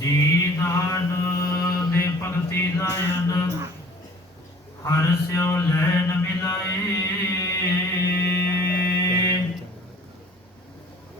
ਜੀ ਦਾਨ ਦੇ ਭਗਤੀ ਦਾਇਨ ਹਰ ਸਿਓ ਲੈ ਨ ਮਿਲਾਏ।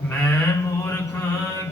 ਮੈਂ ਮੂਰਖ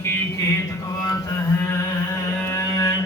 ਕੀ ਖੇਤ ਕਵਾਤ ਹੈ?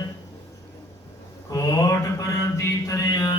ਕੋਟ ਪਰੰਤੀ ਤਰਿਆ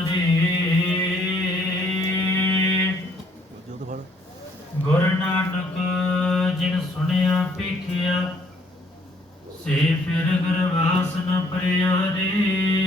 ਫੜ ਗੁਰ ਨਾਨਕ ਜਿਨ ਸੁਣਿਆ ਪੇਖਿਆ ਸੇ ਫਿਰ ਗਰਵਾਸ ਨ ਪਰਿਆ ਰੇ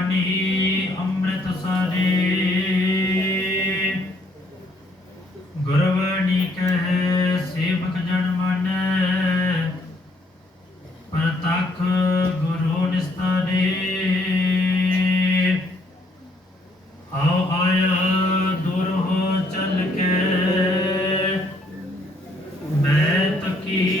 ਮੈਂ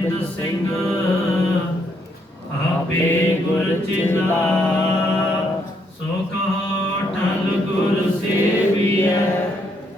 ਗੋਬਿੰਦ ਸਿੰਘ। ਆਪੇ ਗੁਰ ਚਿਲਾ ਸੋ ਕਹੋ ਠਲ ਗੁਰ ਸੇਵੀਐ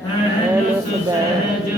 ਅਹਨਸ ਸਹਿਜ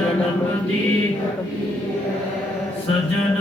ਜਨਮ ਦੀ ਸਜਣ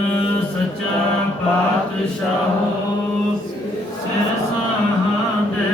ਸੱਚਾ ਪਾਤਸ਼ਾਹ ਸਿਰ ਸਾਹਾਂਦੇ।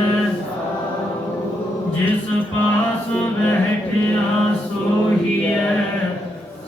ਜਿਸ ਪਾਸ ਬੈਠਿਆ ਸੋਹੀਐ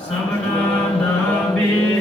ਸਭਨਾ ਦਾ ਬੇ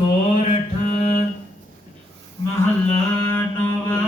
ਸੋਰਠ ਮਹੱਲਾ ਨਵਾ।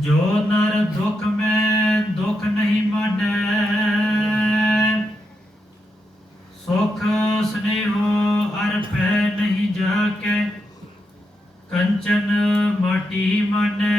ਜੋ ਨਰ ਦੁਖ ਮੈਂ ਦੁਖ ਨਹੀਂ ਮਾਨੈ ਸੁਖ ਸਨੇਹੋ ਅਰਪੈ ਨਹੀਂ ਜਾ ਕੇ ਕੰਚਨ ਮਾਟੀ ਮਾਨੈ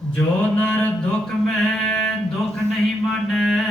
ਜੋ ਨਰ ਦੁਖ ਮੈਂ ਦੁਖ ਨਹੀਂ ਮਾਨੈ,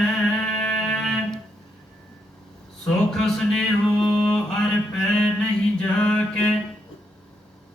ਸੁਖ ਸਨੇਹੋ ਅਰਪੈ ਨਹੀਂ ਜਾ ਕੇ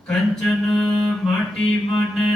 ਕੰਚਨ ਮਾਟੀ ਮਨੈ।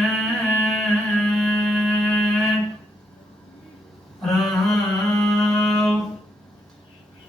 ਰਾਉ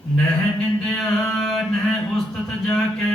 ਨਹਿ ਨਿੰਦਿਆ, ਨਹਿ ਉਸਤਤ ਜਾ ਕੇ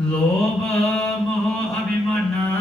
ਲੋਭ ਮੋਹ ਅਭਿਮਾਨਾ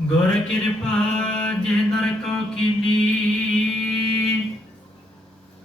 ਗੁਰ ਕਿਰਪਾ ਜੇ ਨਰਕੋ ਕੀਨੀ,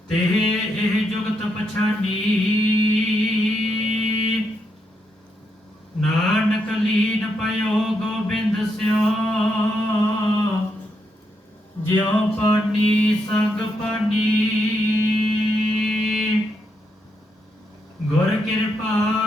ਤੇ ਇਹ ਜੁਗਤ ਪਛਾਨੀ। ਨਾਨਕ ਲੀਨ ਪਇਓ ਗੋਬਿੰਦ ਸਿਓ, ਜਿਉ ਪਾਣੀ ਸੰਗ ਪਾਣੀ ਗੁਰ ਕਿਰਪਾ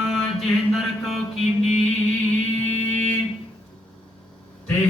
ਤੇ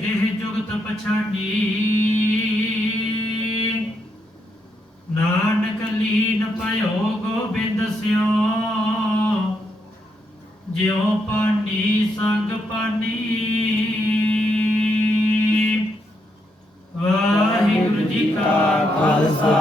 ਇਹ ਜੁਗਤ ਪਛਾਨੀ ਨਾਨਕ ਲੀਨ ਪਇਓ ਗੋਬਿੰਦ ਸਿਓ ਜਿਉ ਪਾਣੀ ਸੰਗ ਪਾਣੀ ਵਾਹਿਗੁਰੂ ਜੀ ਕਾ ਖਾਲਸਾ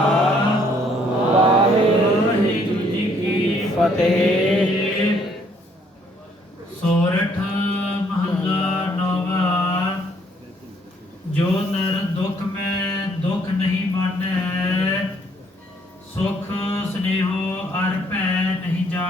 ਵਾਹਿਗੁਰੂ ਜੀ ਕੀ ਫਤਿਹ ਸੋਰਠ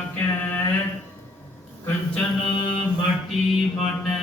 ਨਹੀਂ ਕੰਚਨ ਮਾਟੀ ਮਾਨੈ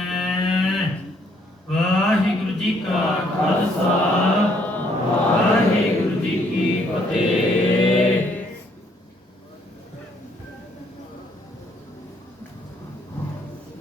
ਵਾਹਿਗੁਰੂ ਜੀ ਕਾ ਖਾਲਸਾ, ਵਾਹਿਗੁਰੂ ਜੀ ਕੀ ਫਤਿਹ।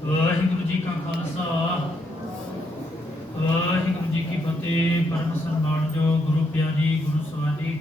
ਵਾਹਿਗੁਰੂ ਜੀ ਕਾ ਖਾਲਸਾ, ਵਾਹਿਗੁਰੂ ਜੀ ਕੀ ਫਤਿਹ। ਪਰਮ ਸਨਮਾਨਯੋਗ ਗੁਰੂ ਪਿਆਰੀ ਗੁਰੂ ਸਵਾਰੀ।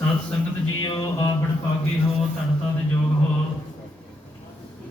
ਸਤ ਸੰਗਤ ਜੀਓ ਆਪਣ ਭਾਗੇ ਹੋ ਧੰਨਤਾ ਦੇ ਯੋਗ ਹੋ।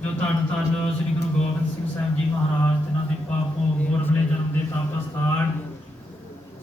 ਜੋ ਧੰਨ ਧੰਨ ਸ੍ਰੀ ਗੁਰੂ ਗੋਬਿੰਦ ਸਿੰਘ ਸਾਹਿਬ ਜੀ ਮਹਾਰਾਜ ਤਿਨਾਂ ਦੇ ਪਾਪੋ ਗੁਰਬਲੇ ਜਨਮ ਦੇ ਤਪ ਸਥਾਨ,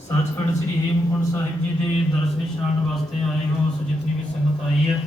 ਸੱਚਖੰਡ ਸ੍ਰੀ ਹੇਮਕੁੰਟ ਸਾਹਿਬ ਜੀ ਦੇ ਦਰਸ਼ਨ ਇਸ਼ਨਾਨ ਵਾਸਤੇ ਆਏ ਹੋ ਸੋ ਜਿਤਨੀ ਵੀ ਸੰਗਤ ਆਈ ਹੈ,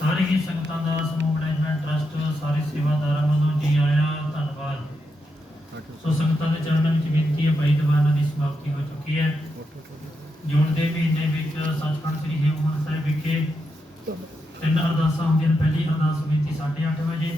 ਸਾਰੀ ਹੀ ਸੰਗਤਾਂ ਦਾ ਸਮੂਹ ਮੈਨੇਜਮੈਂਟ ਟਰਸਟ, ਸਾਰੇ ਸੇਵਾਦਾਰਾਂ ਵੱਲੋਂ ਜੀ ਆਇਆ, ਧੰਨਵਾਦ। ਸੋ ਸੰਗਤਾਂ ਦੇ ਚਰਨਾਂ ਵਿੱਚ ਬੇਨਤੀ ਹੈ, ਭਾਈ ਦੀਵਾਨਾਂ ਦੀ ਸਮਾਪਤੀ ਹੋ ਚੁੱਕੀ ਹੈ। ਜੂਨ ਦੇ ਮਹੀਨੇ ਵਿੱਚ ਸੱਚਖੰਡ ਸ੍ਰੀ ਹੇਮਕੁੰਟ ਸਾਹਿਬ ਵਿਖੇ ਤਿੰਨ ਅਰਦਾਸਾਂ ਹੁੰਦੀਆਂ ਪਹਿਲੀ ਅਰਦਾਸ ਬੇਨਤੀ 8:30 ਵਜੇ,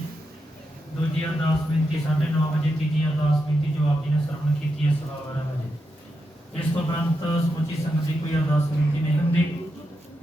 ਦੂਜੀ ਅਰਦਾਸ ਬੇਨਤੀ 9:30 ਵਜੇ, ਤੀਜੀ ਅਰਦਾਸ ਬੇਨਤੀ ਜੋ ਆਪ ਜੀ ਨੇ ਸਰਵਣ ਕੀਤੀ ਹੈ ਸਵਾ 12 ਵਜੇ। ਇਸ ਤੋਂ ਉਪਰੰਤ ਸਮੁੱਚੀ ਸੰਗਤ ਦੀ ਕੋਈ ਅਰਦਾਸ ਬੇਨਤੀ ਨਹੀਂ ਹੁੰਦੀ।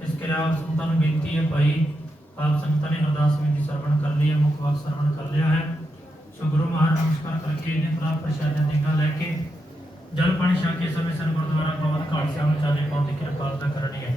ਇਸ ਕਰਕੇ ਆਪ ਸੰਗਤਾਂ ਨੂੰ ਬੇਨਤੀ ਹੈ, ਭਾਈ, ਆਪ ਸੰਗਤਾਂ ਨੇ ਅਰਦਾਸ ਬੇਨਤੀ ਸਰਵਣ ਕਰ ਲਈ ਹੈ, ਮੁੱਖ ਵਾਕ ਸਰਵਣ ਕਰ ਲਿਆ ਹੈ। ਸੋ ਗੁਰੂ ਮਹਾਰਾਜ ਨਮਸਕਾਰ ਕਰਕੇ ਇਹਨੇ ਪ੍ਰਾਪ ਪ੍ਰਸ਼ਾਦ ਦੇਗਾ ਲੈ ਕੇ ਜਲ ਪਾਣੀ ਛਕ ਸਮੇਂ ਸਿਰ ਗੁਰਦੁਆਰਾ ਪਵਨ ਘਾਟ ਸਾਹਿਬ ਚਾਲੇ ਪਾਉਣ ਦੀ ਕਿਰਪਾ ਅਰਦਾ ਕਰਨੀ ਹੈ।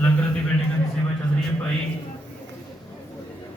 ਲੰਗਰ ਦੀ ਬਿਲਡਿੰਗ ਦੀ ਸੇਵਾ ਚੱਲ ਰਹੀ ਹੈ ਭਾਈ।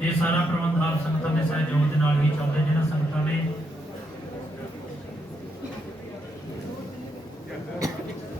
ਇਹ ਸਾਰਾ ਪ੍ਰਬੰਧ ਆਪ ਸੰਗਤਾਂ ਦੇ ਸਹਿਯੋਗ ਦੇ ਨਾਲ ਹੀ ਚੱਲਦਾ ਜਿਹੜਾ ਸੰਗਤਾਂ ਨੇ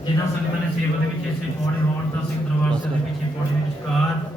ਜਿਨ੍ਹਾਂ ਸੰਗਤਾਂ ਨੇ ਸੇਵਾ ਦੇ ਵਿੱਚ ਹਿੱਸੇ ਪਾਉਣੇ ਹੋਣ, ਤਾਂ ਸਿੰਘ ਦਰਬਾਰ ਸਾਹਿਬ ਦੇ ਪਿੱਛੇ ਪਾਉਣੇ ਵਿਚਕਾਰ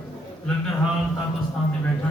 ਲੰਗਰ ਹਾਲ ਤਪ ਸਥਾਨ ਤੇ ਬੈਠਾ